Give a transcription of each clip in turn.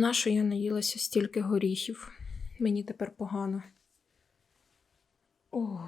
Нащо я наїлася стільки горіхів? Мені тепер погано. Ох.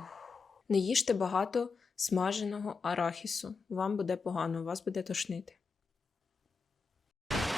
Не їжте багато смаженого арахісу. Вам буде погано, вас буде тошнити.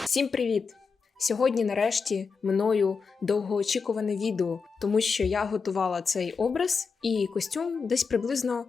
Всім привіт! Сьогодні, нарешті, мною довгоочікуване відео, тому що я готувала цей образ і костюм десь приблизно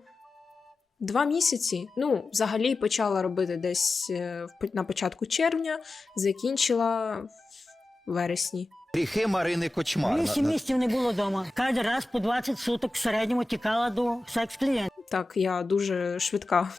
два місяці. Ну, взагалі почала робити десь е, на початку червня, закінчила в вересні. Гріхи Марини Кочмар. Вісім місяців не було вдома. Кожен раз по 20 суток в середньому тікала до секс-клієнтів. Так, я дуже швидка.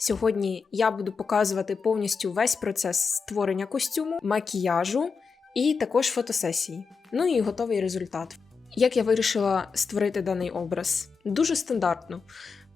Сьогодні я буду показувати повністю весь процес створення костюму, макіяжу і також фотосесії. Ну і готовий результат. Як я вирішила створити даний образ? Дуже стандартно.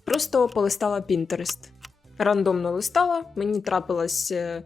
Просто полистала Pinterest. Рандомно листала, мені трапилась е,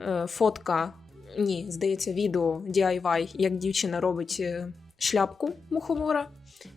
е, фотка, ні, здається, відео DIY, як дівчина робить е, шляпку мухомора.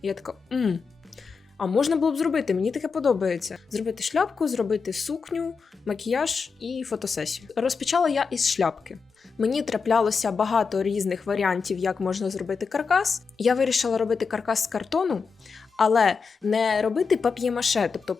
Я така, мм, а можна було б зробити, мені таке подобається. Зробити шляпку, зробити сукню, макіяж і фотосесію. Розпочала я із шляпки. Мені траплялося багато різних варіантів, як можна зробити каркас. Я вирішила робити каркас з картону, але не робити пап'є-маше, тобто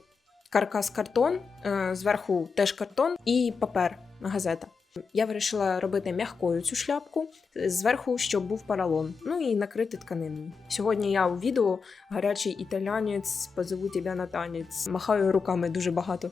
каркас картон, е, зверху теж картон і папер, газета. Я вирішила робити м'якою цю шляпку, зверху, щоб був паралон, ну і накрити тканиною. Сьогодні я у відео гарячий італянець, позову тебе на танець. Махаю руками дуже багато.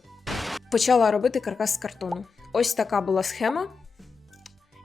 Почала робити каркас з картону. Ось така була схема.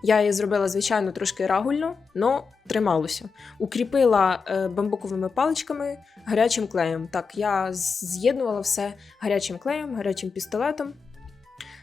Я її зробила, звичайно, трошки рагульно, але трималося. Укріпила е, бамбуковими паличками гарячим клеєм. Так, я з'єднувала все гарячим клеєм, гарячим пістолетом.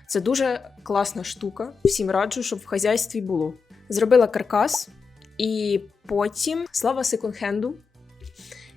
Це дуже класна штука. Всім раджу, щоб в хазяйстві було. Зробила каркас, і потім, слава секонд-хенду,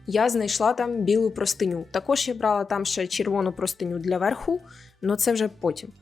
я знайшла там білу простиню. Також я брала там ще червону простиню для верху, але це вже потім.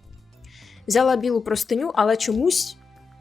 Взяла білу простиню, але чомусь,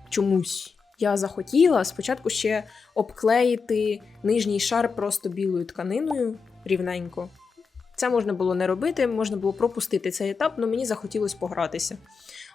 чомусь я захотіла спочатку ще обклеїти нижній шар просто білою тканиною рівненько. Це можна було не робити, можна було пропустити цей етап, але мені захотілося погратися.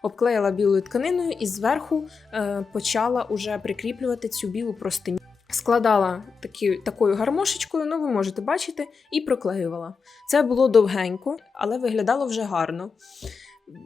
Обклеїла білою тканиною і зверху е, почала уже прикріплювати цю білу простиню. Складала такі, такою гармошечкою, ну ви можете бачити, і проклеювала. Це було довгенько, але виглядало вже гарно.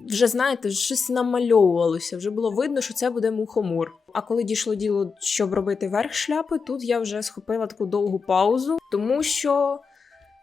Вже знаєте, щось намальовувалося, вже було видно, що це буде мухомор. А коли дійшло діло, щоб робити верх шляпи, тут я вже схопила таку довгу паузу, тому що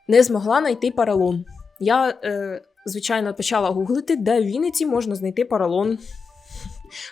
не змогла знайти паралон. Я, е, звичайно, почала гуглити, де в Вінниці можна знайти паралон.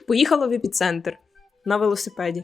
Поїхала в епіцентр на велосипеді.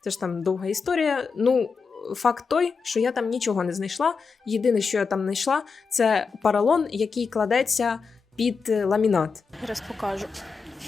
Це ж там довга історія. Ну, факт той, що я там нічого не знайшла. Єдине, що я там знайшла, це паралон, який кладеться під е, ламінат. Зараз покажу.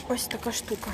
Ось така штука.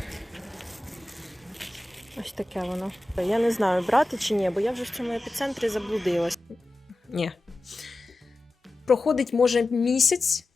Ось таке воно. Я не знаю, брати чи ні, бо я вже в цьому епіцентрі заблудилась. Ні. Проходить, може, місяць,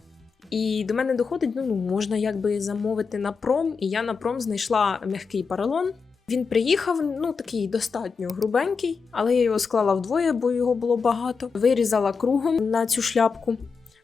і до мене доходить, ну, ну, можна якби замовити на пром, і я на пром знайшла м'який паралон. Він приїхав, ну такий достатньо грубенький, але я його склала вдвоє, бо його було багато. Вирізала кругом на цю шляпку,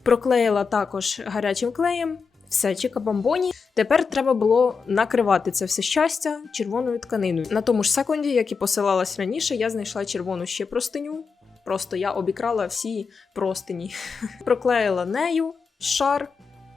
проклеїла також гарячим клеєм. Все, чика-бомбоні. Тепер треба було накривати це все щастя червоною тканиною. На тому ж секунді, як і посилалась раніше, я знайшла червону ще простиню. Просто я обікрала всі простині. Проклеїла нею шар,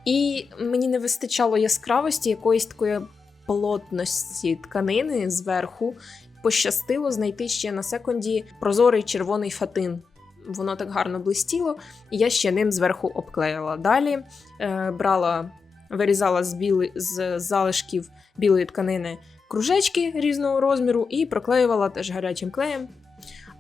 і мені не вистачало яскравості якоїсь такої плотності тканини зверху. Пощастило знайти ще на секунді прозорий червоний фатин. Воно так гарно блистіло, і я ще ним зверху обклеїла. Далі е, брала, вирізала з, біли, з залишків білої тканини кружечки різного розміру і проклеювала теж гарячим клеєм.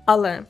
Але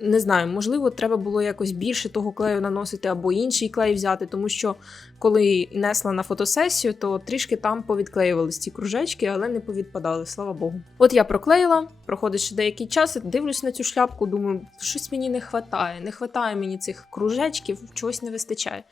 не знаю, можливо, треба було якось більше того клею наносити або інший клей взяти, тому що коли несла на фотосесію, то трішки там повідклеювались ці кружечки, але не повідпадали, слава Богу. От я проклеїла, проходить ще деякий час, дивлюсь на цю шляпку, думаю, щось мені не вистачає, не вистачає мені цих кружечків, чогось не вистачає.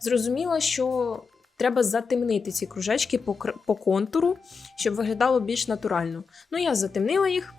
Зрозуміла, що треба затемнити ці кружечки по, по контуру, щоб виглядало більш натурально. Ну, я затемнила їх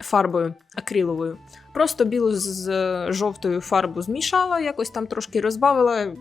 фарбою акриловою. Просто білу з- жовтою фарбу змішала, якось там трошки розбавила.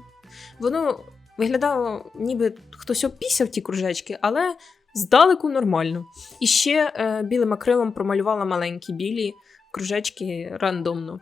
Воно виглядало, ніби хтось обпісяв ті кружечки, але Здалеку нормально. І ще е, білим акрилом промалювала маленькі білі кружечки рандомно.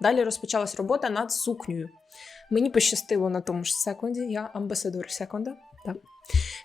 Далі розпочалась робота над сукнею. Мені пощастило на тому ж секунді, я амбасадор секунда. Так.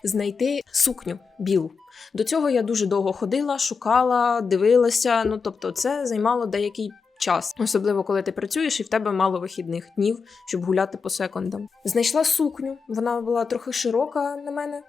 Знайти сукню білу. До цього я дуже довго ходила, шукала, дивилася. Ну тобто, це займало деякий час, особливо коли ти працюєш і в тебе мало вихідних днів, щоб гуляти по секундам. Знайшла сукню, вона була трохи широка на мене,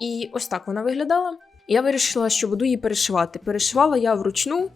і ось так вона виглядала. Я вирішила, що буду її перешивати. Перешивала я вручну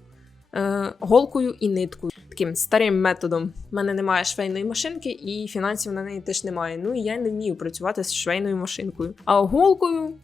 е, голкою і ниткою. Таким старим методом. У мене немає швейної машинки, і фінансів на неї теж немає. Ну і я не вмію працювати з швейною машинкою. А голкою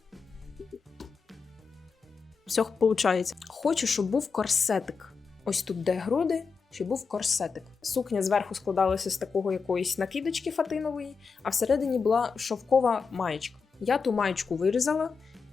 все виходить. Хочу, щоб був корсетик. Ось тут де груди, щоб був корсетик. Сукня зверху складалася з такого якоїсь накидочки фатинової, а всередині була шовкова маєчка. Я ту маєчку вирізала,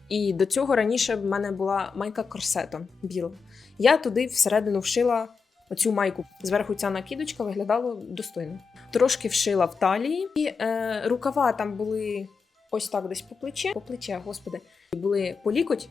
і до цього раніше в мене була майка корсетом біла. Я туди всередину вшила оцю майку. Зверху ця накидочка виглядала достойно. Трошки вшила в талії, і е, рукава там були ось так десь по плече, по плече, господи, були по лікоть.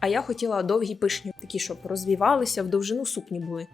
А я хотіла довгі пишні, такі, щоб розвівалися, в довжину сукні були.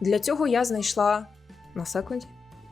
Для цього я знайшла на секунді.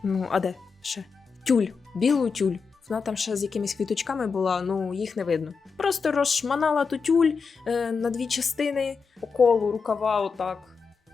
Ну, а де ще? Тюль, білу тюль. Вона там ще з якимись квіточками була, ну їх не видно. Просто розшманала ту тюль е, на дві частини, по колу рукава отак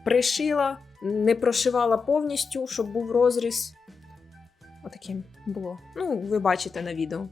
пришила, не прошивала повністю, щоб був розріз. Отаким було. Ну, ви бачите на відео.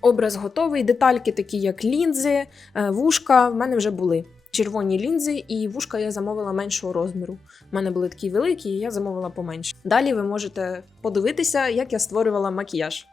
Образ готовий. Детальки, такі як лінзи, е, вушка, в мене вже були. Червоні лінзи і вушка я замовила меншого розміру. У мене були такі великі, і я замовила поменше. Далі ви можете подивитися, як я створювала макіяж.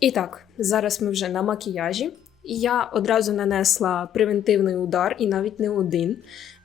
І так, зараз ми вже на макіяжі. І Я одразу нанесла превентивний удар, і навіть не один.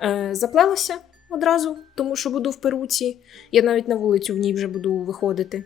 Е, заплелася одразу, тому що буду в перуці. Я навіть на вулицю в ній вже буду виходити.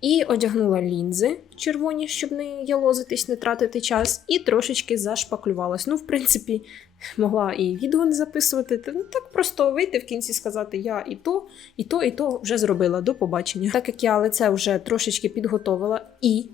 І одягнула лінзи червоні, щоб не ялозитись, не тратити час, і трошечки зашпаклювалась. Ну, в принципі, могла і відео не записувати. Ну, так просто вийти в кінці сказати: я і то, і то, і то вже зробила. До побачення. Так як я лице вже трошечки підготовила, і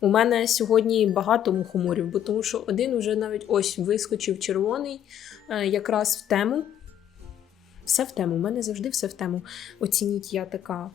у мене сьогодні багато мухоморів, бо тому що один вже навіть ось вискочив червоний, е, якраз в тему. Все в тему. У мене завжди все в тему. Оцініть, я така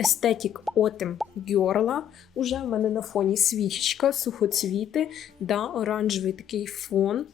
естетік Autumn Girl. Уже в мене на фоні свічечка, сухоцвіти, да, оранжевий такий фон.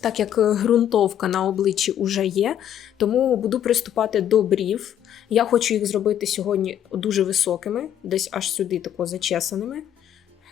Так як ґрунтовка на обличчі уже є, тому буду приступати до брів. Я хочу їх зробити сьогодні дуже високими, десь аж сюди тако зачесаними,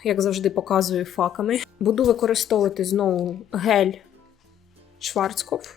як завжди показую факами. Буду використовувати знову гель Schwarzkopf.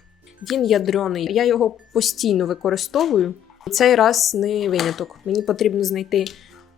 Він ядрений. Я його постійно використовую. І Цей раз не виняток. Мені потрібно знайти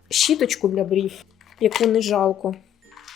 щіточку для брів, яку не жалко.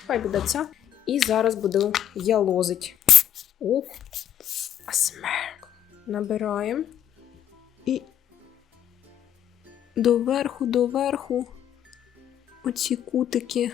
Хай буде ця. І зараз буду ялозить. А смерк. Набираємо. І доверху, доверху. Оці кутики.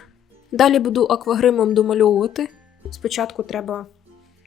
Далі буду аквагримом домальовувати. Спочатку треба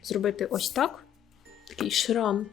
зробити ось так. Такий шрам.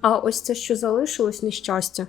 А ось це, що залишилось, нещастя.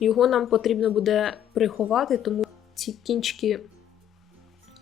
Його нам потрібно буде приховати, тому ці кінчики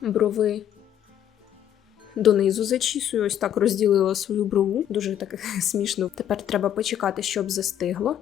брови донизу зачісую. Ось так розділила свою брову. Дуже так смішно. Тепер треба почекати, щоб застигло.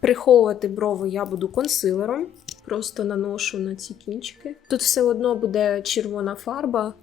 Приховувати брови я буду консилером. Просто наношу на ці кінчики. Тут все одно буде червона фарба,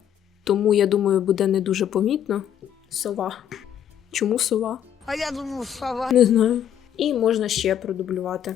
тому я думаю, буде не дуже помітно. Сова. Чому сова? А я думаю, сова. Не знаю. І можна ще продублювати.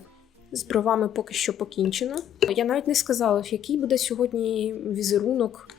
З бровами поки що покінчено. Я навіть не сказала, який буде сьогодні візерунок,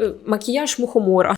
е, макіяж мухомора.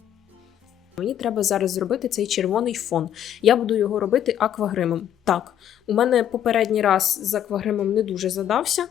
Мені треба зараз зробити цей червоний фон. Я буду його робити аквагримом. Так, у мене попередній раз з аквагримом не дуже задався.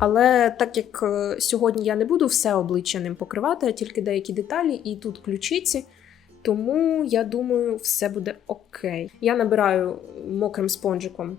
Але так як е, сьогодні я не буду все обличчя ним покривати, а тільки деякі деталі, і тут ключиці. Тому я думаю, все буде окей. Я набираю мокрим спонжиком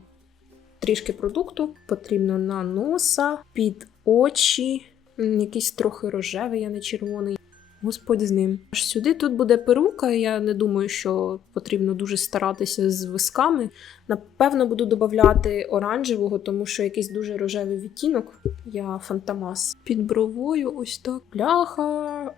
трішки продукту. Потрібно на носа, під очі, якийсь трохи рожевий, а не червоний. Господь з ним. Аж сюди тут буде перука. Я не думаю, що потрібно дуже старатися з висками. Напевно, буду додати оранжевого, тому що якийсь дуже рожевий відтінок. Я фантомас. Під бровою ось так. Бляха.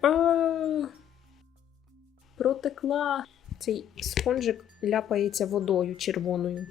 Протекла. Цей спонжик ляпається водою червоною.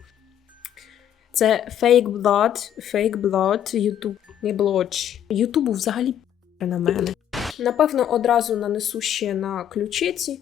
Це fake blood, fake blood, YouTube. Не блоч. Ютубу взагалі на мене. Напевно, одразу нанесу ще на ключиці.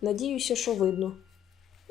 Надіюся, що видно.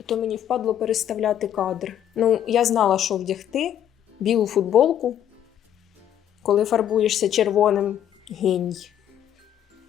То мені впадло переставляти кадр. Ну, я знала, що вдягти білу футболку, коли фарбуєшся червоним геній.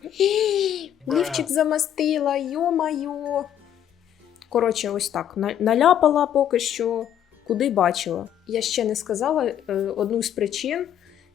Лівчик замастила, йо-майо. Коротше, ось так. Наляпала поки що, куди бачила. Я ще не сказала е, одну з причин,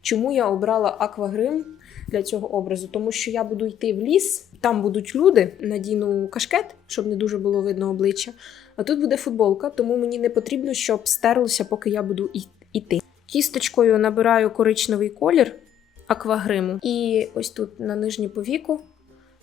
чому я обрала аквагрим для цього образу. Тому що я буду йти в ліс, там будуть люди, надіну кашкет, щоб не дуже було видно обличчя. А тут буде футболка, тому мені не потрібно, щоб стерлося, поки я буду іти. Кісточкою набираю коричневий колір аквагриму. І ось тут на нижнє повіку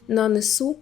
нанесу,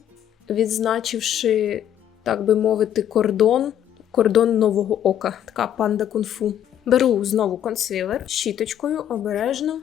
відзначивши, так би мовити, кордон, кордон нового ока. Така панда кунг-фу. Беру знову консилер щіточкою обережно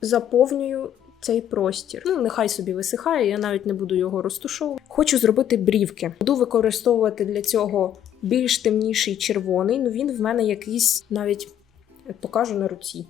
заповнюю цей простір. Ну, нехай собі висихає, я навіть не буду його розтушовувати. Хочу зробити брівки. Буду використовувати для цього більш темніший червоний. Ну він в мене якийсь навіть покажу на руці.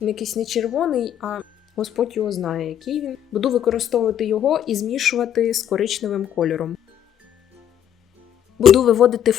Він якийсь не червоний, а Господь його знає, який він. Буду використовувати його і змішувати з коричневим кольором. Буду виводити.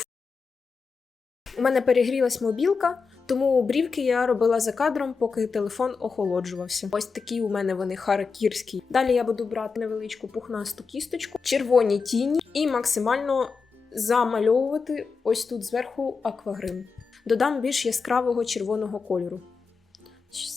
У мене перегрілась мобілка, тому брівки я робила за кадром, поки телефон охолоджувався. Ось такі у мене вони харакірські. Далі я буду брати невеличку пухнасту кісточку, червоні тіні і максимально замальовувати ось тут зверху аквагрим. Додам більш яскравого червоного кольору.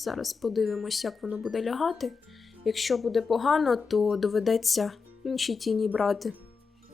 Зараз подивимось, як воно буде лягати. Якщо буде погано, то доведеться інші тіні брати.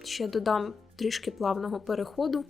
Ще додам трішки плавного переходу.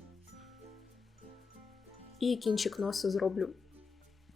І кінчик носа зроблю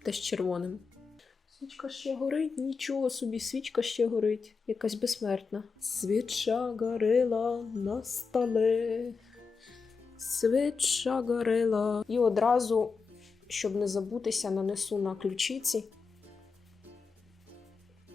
теж червоним. Свічка ще горить, нічого собі, свічка ще горить, якась безсмертна. Свіча горила на столе. Свіча горила. І одразу, щоб не забутися, нанесу на ключиці.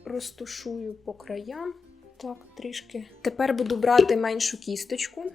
Розтушую по краям. Так, трішки. Тепер буду брати меншу кісточку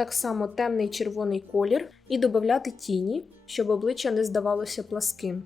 так само темний червоний колір і додати тіні, щоб обличчя не здавалося пласким.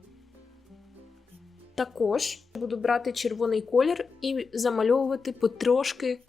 Також буду брати червоний колір і замальовувати потрошки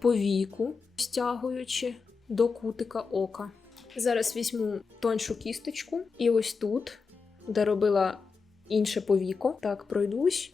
по віку, стягуючи до кутика ока. Зараз візьму тоншу кісточку, і ось тут, де робила інше повіко, так пройдусь.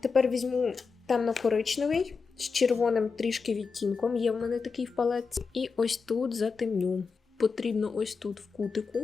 Тепер візьму темно-коричневий з червоним трішки відтінком. Є в мене такий в палеці. І ось тут затемню. Потрібно ось тут в кутику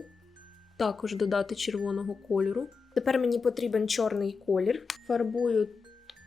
також додати червоного кольору. Тепер мені потрібен чорний колір. Фарбую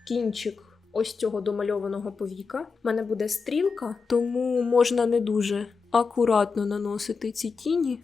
кінчик ось цього домальованого повіка. У мене буде стрілка, тому можна не дуже акуратно наносити ці тіні.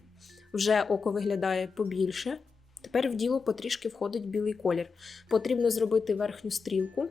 Вже око виглядає побільше. Тепер в діло потрішки входить білий колір. Потрібно зробити верхню стрілку.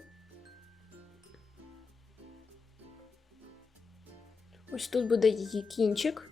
Ось тут буде її кінчик.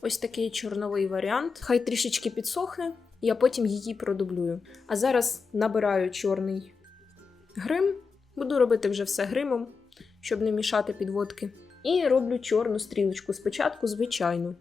Ось такий чорновий варіант. Хай трішечки підсохне, я потім її продублюю. А зараз набираю чорний грим. Буду робити вже все гримом, щоб не мішати підводки. І роблю чорну стрілочку. Спочатку звичайну.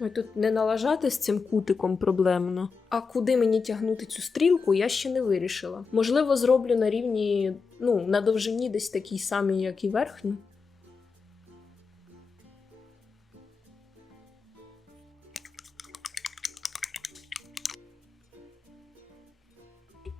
Ой, тут не налажати з цим кутиком проблемно. А куди мені тягнути цю стрілку, я ще не вирішила. Можливо, зроблю на рівні, ну, на довжині десь такій самій, як і верхню.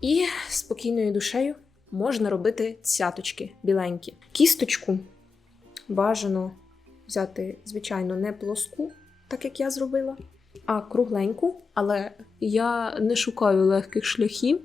І спокійною душею можна робити цяточки біленькі. Кісточку бажано взяти, звичайно, не плоску, так як я зробила, а кругленьку. Але я не шукаю легких шляхів.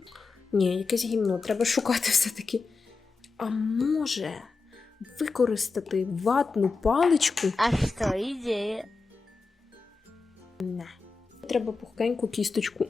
Ні, якесь гімно, треба шукати все-таки. А може використати ватну паличку? А что, идея? Не. треба пухкеньку кісточку.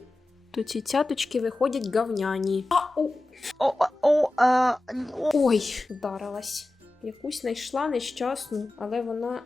То ці цяточки виходять гавняні. А, о, О, о, а, о. Ой, вдарилась. Якусь знайшла нещасну, але вона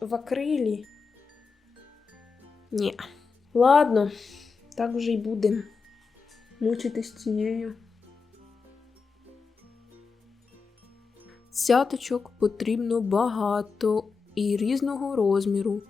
в акрилі. Ні. Ладно, так вже й будемо. Мучитись цією. Цяточок потрібно багато і різного розміру.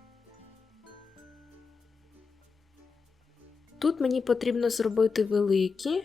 Тут мені потрібно зробити великі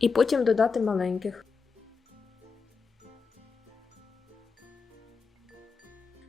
і потім додати маленьких.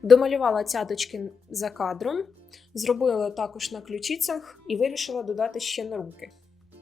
Домалювала цяточки за кадром, зробила також на ключицях і вирішила додати ще на руки.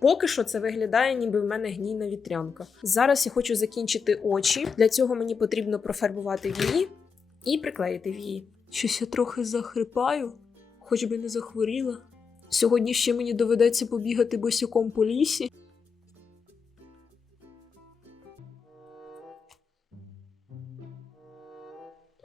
Поки що це виглядає, ніби в мене гнійна вітрянка. Зараз я хочу закінчити очі. Для цього мені потрібно профарбувати вії і приклеїти вії. Щось я трохи захрипаю, хоч би не захворіла. Сьогодні ще мені доведеться побігати босяком по лісі.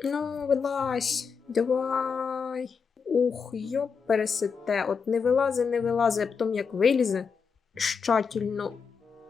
Ну, вилазь, давай. Ух, йоп, пересете. От не вилазе, не вилазе, а потім як вилізе. Щательно.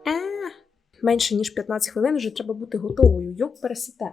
Е. Менше ніж 15 хвилин вже треба бути готовою. Йоп, пересете.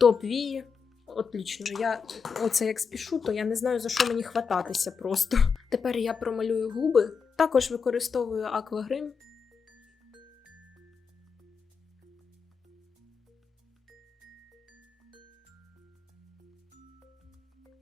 Топ вії. Отлично. Я оце як спішу, то я не знаю за що мені хвататися просто. Тепер я промалюю губи. Також використовую аквагрим.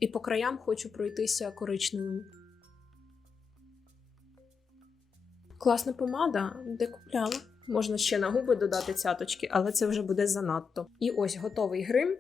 І по краям хочу пройтися коричневим. Класна помада, де купляла. Можна ще на губи додати цяточки, але це вже буде занадто. І ось готовий грим.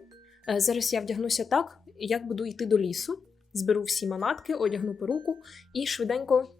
Е, Зараз я вдягнуся так, як буду йти до лісу. Зберу всі манатки, одягну перуку і швиденько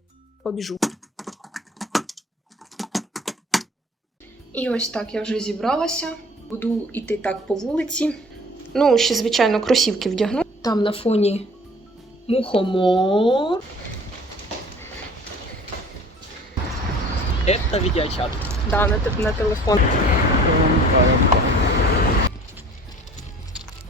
побіжу. І ось так я вже зібралася. Буду йти так по вулиці. Ну, ще, звичайно, кросівки вдягну. Там на фоні мухомор. Это видеочат. Да, на, на телефон.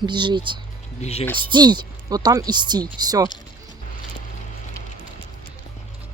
Біжить. Біжить. Стій! Отам і стій. Все.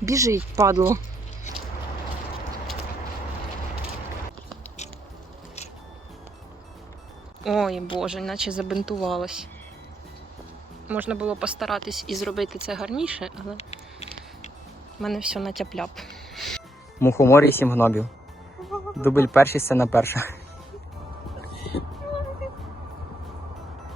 Біжить, падло. Ой, боже, наче забинтувалась. Можна було постаратись і зробити це гарніше, але в мене все на тяп-ляп. Мухомор і сім гномів. Дубль перший, сцена перша.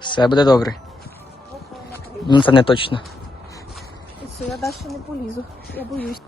Все буде добре. Ну це не точно. І все, я далі не полізу. Я боюсь.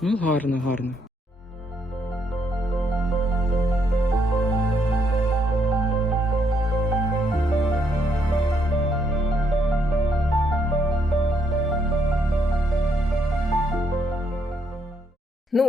Ну гарно, гарно.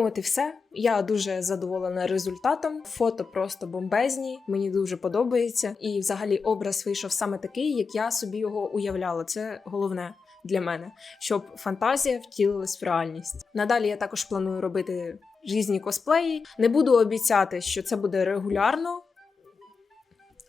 От все. Я дуже задоволена результатом. Фото просто бомбезні, мені дуже подобається. І взагалі образ вийшов саме такий, як я собі його уявляла. Це головне для мене, щоб фантазія втілилась в реальність. Надалі я також планую робити різні косплеї. Не буду обіцяти, що це буде регулярно,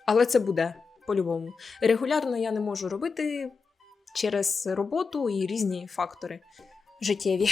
але це буде по-любому. Регулярно я не можу робити через роботу і різні фактори життєві.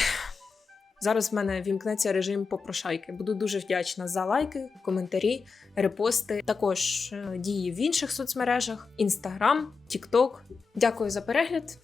Зараз в мене вімкнеться режим попрошайки. Буду дуже вдячна за лайки, коментарі, репости. Також е, дії в інших соцмережах: Інстаграм, TikTok. Дякую за перегляд.